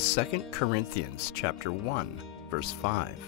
2 Corinthians chapter 1 verse 5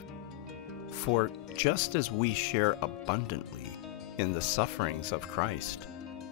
For just as we share abundantly in the sufferings of Christ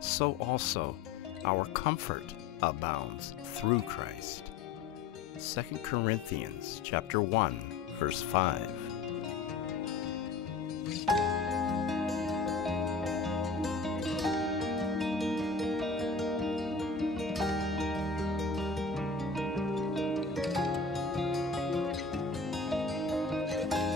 so also our comfort abounds through Christ. 2 Corinthians chapter 1 verse 5